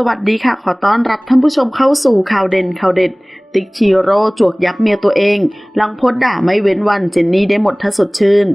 สวัสดีค่ะ ขอต้อนรับท่านผู้ชมเข้าสู่ข่าวเด่นข่าวเด็ด ติ๊กชีโร่จวกยับเมียตัวเอง หลังพดด่าไม่เว้นวันเจนนี่ได้หมดถ้าสดชื่น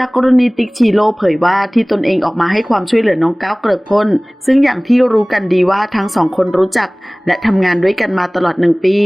จากกรณีติ๊กชีโร่เผยว่าที่ตนเองออกมาให้ความช่วยเหลือน้องก้าวเกริกพลซึ่งอย่างที่รู้กันดีว่าทั้งสองคนรู้จัก และทำงานด้วยกันมาตลอดหนึ่งปี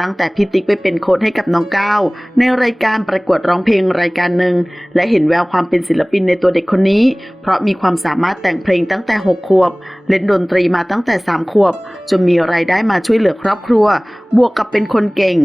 ตั้งแต่พี่ติ๊กไปเป็นโค้ชให้กับน้องก้าวในรายการประกวดร้องเพลงรายการหนึ่งและเห็นแววความเป็นศิลปินในตัวเด็กคนนี้ เพราะมีความสามารถแต่งเพลงตั้งแต่6ขวบ เล่นดนตรีมาตั้งแต่3ขวบจนมีรายได้มาช่วยเหลือครอบครัว บวกกับเป็นคนเก่ง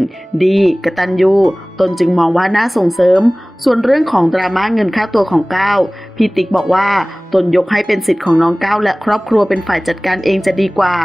ดีกระตัญญูตนจึงมองว่าน่าส่งเสริม ส่วนเรื่องของดราม่าเงินค่าตัวของก้าวพี่ติ๊กบอกว่าตนยกให้เป็นสิทธิ์ของน้องก้าวและครอบครัวเป็นฝ่ายจัดการเองจะดีกว่า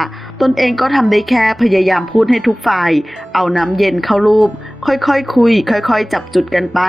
ตนเองก็ทำได้แค่พยายามพูดให้ทุกฝ่าย เอาน้ำเย็นเข้ารูป ค่อยๆคคุย ค่อยๆ จับจุดกันไป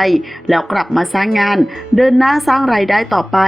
แล้วกลับมาสร้างงาน เดินหน้าสร้างรายได้ต่อไป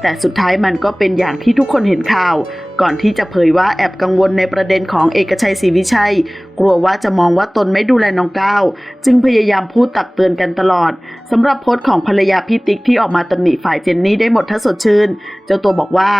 แต่สุดท้ายมันก็เป็นอย่างที่ทุกคนเห็นข่าว ก่อนที่จะเผยว่าแอบกังวลในประเด็นของเอกชัยศรีวิชัย กลัวว่าจะมองว่าตนไม่ดูแลน้องก้าวจึงพยายามพูดตักเตือนกันตลอดสำหรับโพสต์ของภรรยาพี่ติ๊กที่ออกมาตำหนิฝ่ายเจนนี่ได้หมดถ้าสดชื่น เจ้าตัวบอกว่า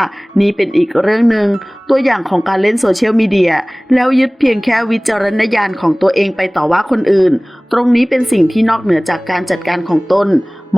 นี่เป็นอีกเรื่องหนึ่งตัวอย่างของการเล่นโซเชียลมีเดียแล้วยึดเพียงแค่วิจารณญาณของตัวเองไปต่อว่าคนอื่น ตรงนี้เป็นสิ่งที่นอกเหนือจากการจัดการของตน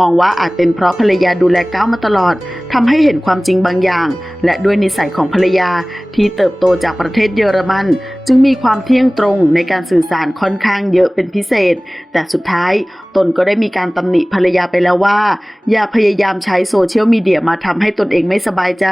มองว่าอาจเป็นเพราะภรรยาดูแลก้าวมาตลอดทำให้เห็นความจริงบางอย่าง และด้วยนิสัยของภรรยาที่เติบโตจากประเทศเยอรมัน จึงมีความเที่ยงตรงในการสื่อสารค่อนข้างเยอะเป็นพิเศษ แต่สุดท้ายตนก็ได้มีการตำหนิภรรยาไปแล้วว่า อย่าพยายามใช้โซเชียลมีเดียมาทำให้ตนเองไม่สบายใจ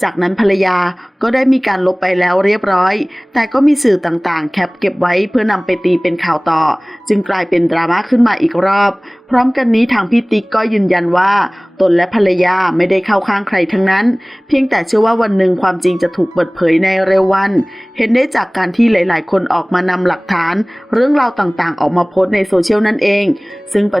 จากนั้นภรรยาก็ได้มีการลบไปแล้วเรียบร้อย แต่ก็มีสื่อต่างๆ แคปเก็บไว้เพื่อนำไปตีเป็นข่าวต่อ จึงกลายเป็นดราม่าขึ้นมาอีกรอบ พร้อมกันนี้ทางพี่ติ๊กก็ยืนยันว่า ตนและภรรยาไม่ได้เข้าข้างใครทั้งนั้น เพียงแต่เชื่อว่าวันหนึ่งความจริงจะถูกเปิดเผยในเร็ววัน เห็นได้จากการที่หลาย ๆ คนออกมานำหลักฐาน เรื่องราวต่างๆ ออกมาโพสต์ในโซเชียลนั่นเอง ซึ่งปั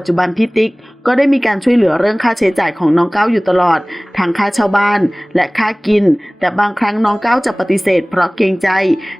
จจุบันพี่ติ๊ก ก็ได้มีการช่วยเหลือเรื่องค่าใช้จ่ายของน้องก้าวอยู่ตลอดทั้งค่าเช่าบ้านและค่ากิน แต่บางครั้งน้องก้าวจะปฏิเสธ เพราะเกรงใจ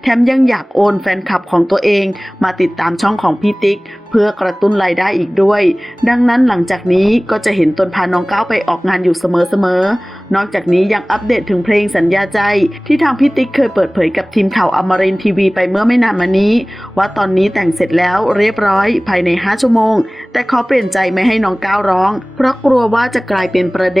แถมยังอยากโอนแฟนคลับของตัวเอง มาติดตามช่องของพี่ติ๊ก พื่อกระตุ้นรายได้อีกด้วย ดังนั้นหลังจากนี้ก็จะเห็นตนพาน้องก้าวไปออกงานอยู่เสมอๆ นอกจากนี้ยังอัปเดตถึงเพลงสัญญาใจ ที่ทางพี่ติ๊กเคยเปิดเผยกับทีมข่าวอมรินทีวีไปเมื่อไม่นานมานี้ ว่าตอนนี้แต่งเสร็จแล้วเรียบร้อยภายใน 5 ชั่วโมง แต่ขอเปลี่ยนใจไม่ให้น้องก้าวร้อง เพราะกลัวว่าจะกลายเป็นประเ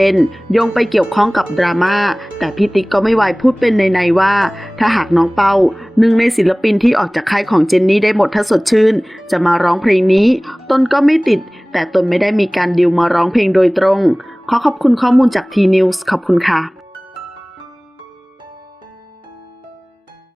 ด็น โยงไปเกี่ยวข้องกับดราม่าแต่พี่ติ๊กก็ไม่วายพูดเป็นในๆว่าถ้าหากน้องเปาหนึ่งในศิลปินที่ออกจากค่ายของเจนนี่ได้หมดถ้าสดชื่น จะมาร้องเพลงนี้ ตนก็ไม่ติด แต่ตนไม่ได้มีการดิวมาร้องเพลงโดยตรง ขอขอบคุณข้อมูลจากทีนิวส์ขอบคุณค่ะ